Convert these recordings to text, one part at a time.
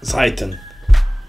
Seiten,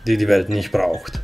die die Welt nicht braucht.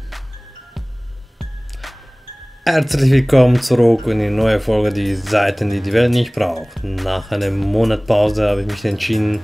Herzlich willkommen zurück in die neue Folge Die Seiten, die die Welt nicht braucht. Nach einer Monatpause habe ich mich entschieden,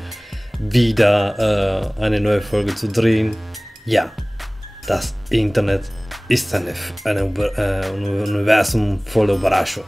wieder äh, eine neue Folge zu drehen. Ja, das Internet ist eine, eine, äh, ein Universum voller Überraschung.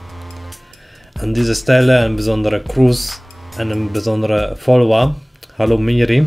An dieser Stelle ein besonderer Gruß, ein besonderer Follower. Hallo Miri.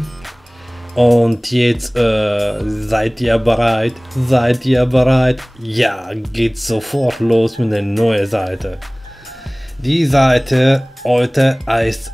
Und jetzt äh, seid ihr bereit? Seid ihr bereit? Ja, geht sofort los mit der neuen Seite. Die Seite heute heißt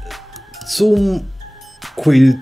zumquilt.org.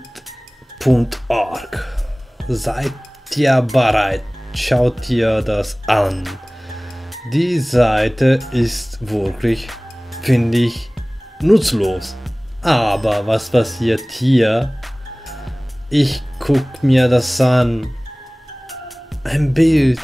Seid ihr bereit? Schaut ihr das an. Die Seite ist wirklich, finde ich, nutzlos. Aber was passiert hier? Ich guck mir das an. Ein Bild,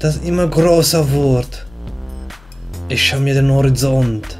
das immer größer wird. Ich schaue mir den Horizont.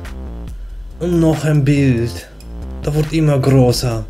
Und noch ein Bild. Da wird immer größer.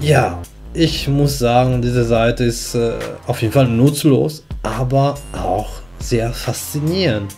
Ja, ich muss sagen, diese Seite ist äh, auf jeden Fall nutzlos, aber auch sehr faszinierend.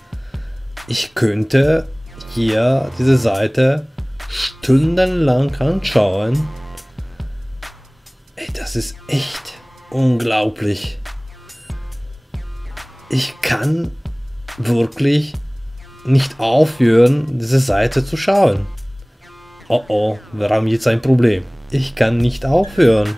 Ich könnte hier diese Seite stundenlang anschauen das ist echt unglaublich. Ich kann wirklich nicht aufhören, diese Seite zu schauen. Oh oh, wir haben jetzt ein Problem. Ich kann nicht aufhören.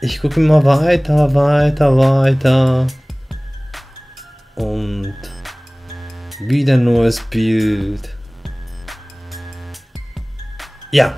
Ich gucke immer weiter, weiter, weiter. Und wieder ein neues Bild. Ja,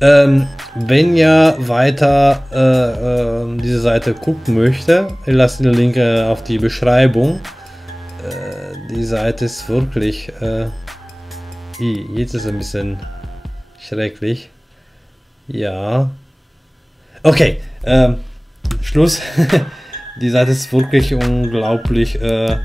ähm, wenn ihr weiter äh, äh, diese Seite gucken möchte, ich lasse den Link äh, auf die Beschreibung. Äh, die Seite ist wirklich, äh, jetzt ist ein bisschen schrecklich. Ja. Okay, ähm, Schluss. die Seite ist wirklich unglaublich äh,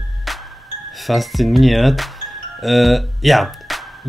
fasziniert. ja,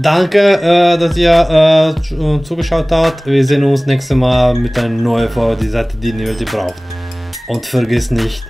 Danke, äh, dass ihr äh, zugeschaut habt. Wir sehen uns nächstes Mal mit einer neuen Folge, die Seite, die Welt braucht. Und vergiss nicht,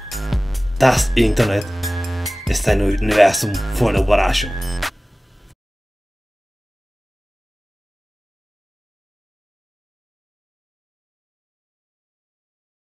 das Internet ist ein Universum voller Überraschung.